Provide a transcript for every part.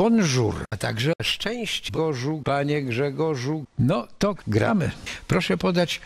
bonjour, a także szczęść Bożu, panie Grzegorzu. No to gramy. Proszę podać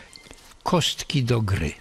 kostki do gry.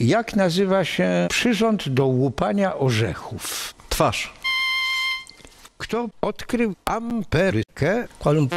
Jak nazywa się przyrząd do łupania orzechów? Twarz. Kto odkrył amperykę? Kolumb.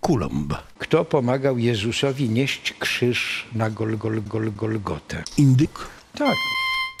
Kulomb. Kto pomagał Jezusowi nieść krzyż na Golgol, Gol, Golgotę? Indyk. Tak.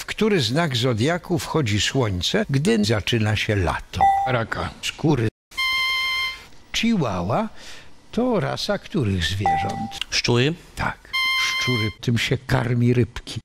Który znak zodiaku wchodzi słońce, gdy zaczyna się lato? Raka. Skóry. Chihuahua to rasa których zwierząt? Szczury. Tak. Szczury, tym się karmi rybki.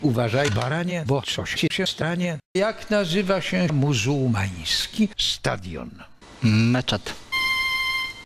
Uważaj, baranie, bo coś ci się stanie. Jak nazywa się muzułmański stadion? Meczet.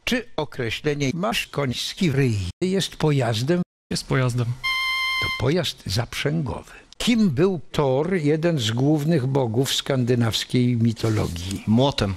Czy określenie masz koński ryj jest pojazdem? Jest pojazdem. To pojazd zaprzęgowy. Kim był Thor, jeden z głównych bogów skandynawskiej mitologii? Młotem.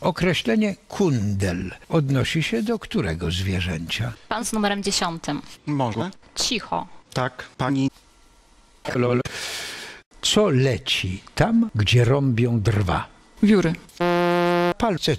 Określenie kundel odnosi się do którego zwierzęcia? Pan z numerem dziesiątym. Może. Cicho. Tak. Pani. Lol. Co leci tam, gdzie rąbią drwa? Wióry. Palce.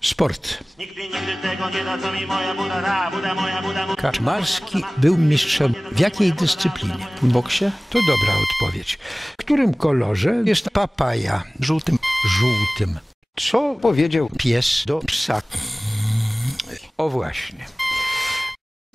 Sport. Nikt mi nigdy tego nie da, co mi moja buda da, buda moja, buda moja. Kaczmarski był mistrzem w jakiej dyscyplinie? W boksie. To dobra odpowiedź. W którym kolorze jest papaja? Żółtym. Żółtym. Co powiedział pies do psa? O właśnie.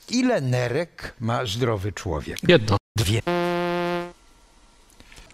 Ile nerek ma zdrowy człowiek? Jedno. Dwie.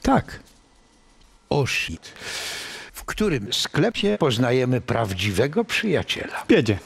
Tak. O shit. W którym sklepie poznajemy prawdziwego przyjaciela? Biedzie.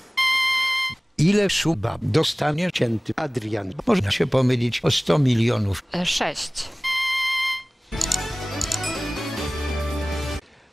Ile suba dostanie cięty Adrian? Można się pomylić o 100 milionów. E, Sześć.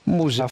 Muza.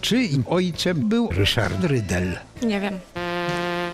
Czyim ojcem był Ryszard Rydel? Nie wiem.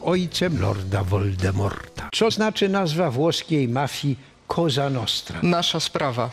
Ojcem Lorda Voldemorta. Co znaczy nazwa włoskiej mafii Cosa Nostra? Nasza sprawa.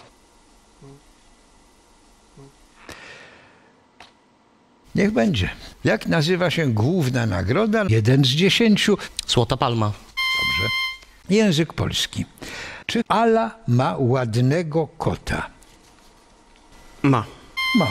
Niech będzie. Jak nazywa się główna nagroda? Jeden z dziesięciu. Złota palma. Dobrze. Język polski. Czy Ala ma ładnego kota? Ma. Ma.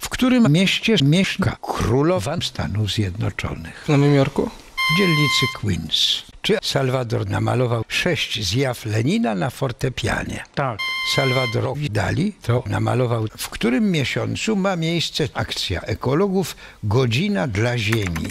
W którym mieście mieszka królowa Stanów Zjednoczonych? W Nowym Jorku? W dzielnicy Queens. Czy Salwador namalował sześć zjaw Lenina na fortepianie? Tak. Salwadorowi Dali to namalował, w którym miesiącu ma miejsce akcja ekologów Godzina dla Ziemi.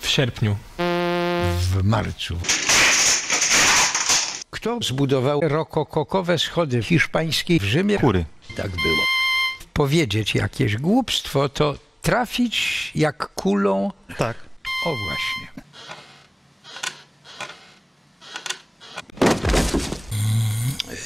W sierpniu. w marcu. Kto zbudował rokokokowe schody hiszpańskiej w Rzymie? Kury. Tak było. Powiedzieć jakieś głupstwo to trafić jak kulą. Tak. O właśnie.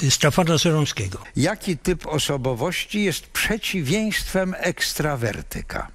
Stefana Seromskiego. Jaki typ osobowości jest przeciwieństwem ekstrawertyka?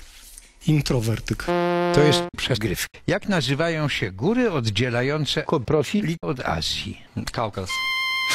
Introwertyk. To jest przegryw. Jak nazywają się góry oddzielające koprofili od Azji? Kaukaz.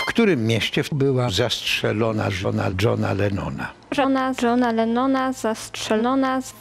W którym mieście była zastrzelona żona Johna Lennona? Żona Johna Lennona zastrzelona w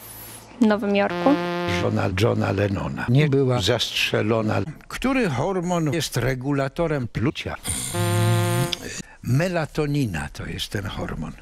Nowym Jorku. Żona Johna Lennona nie była zastrzelona. Który hormon jest regulatorem plucia? Melatonina to jest ten hormon.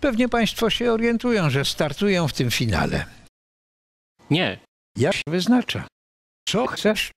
Pewnie Państwo się orientują, że startują w tym finale. Nie. Jak się wyznacza? Co chcesz?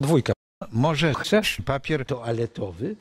Dwójka. Może chcesz papier toaletowy?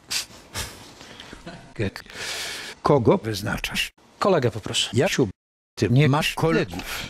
Kogo wyznaczasz? Kolegę poproszę. Jasiu, ty nie masz kolegów.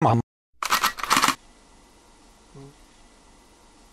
Mam.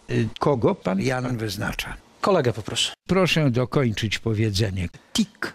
Y, Kogo pan Jan wyznacza? Kolegę poproszę. Proszę dokończyć powiedzenie. Tik.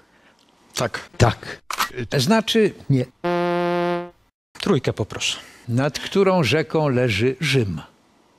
Tak. Tak. Y, Znaczy nie. Trójkę poproszę. Nad którą rzeką leży Rzym?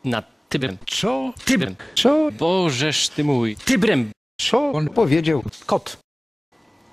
Na Tybrem. Co? Tybrem. Co? Bożeż ty mój. Tybrem. Co on powiedział? Kot.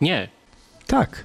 Nie. Tak.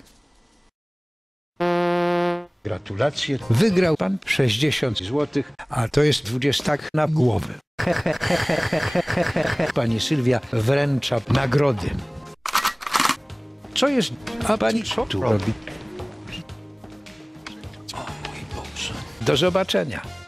Gratulacje. Wygrał pan 60 zł, a to jest 20 na głowę. Pani Sylwia wręcza nagrody. Co jest? A pani co tu robi? Do zobaczenia.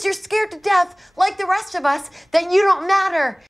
Because you're scared to death, like the rest of us, that you don't matter.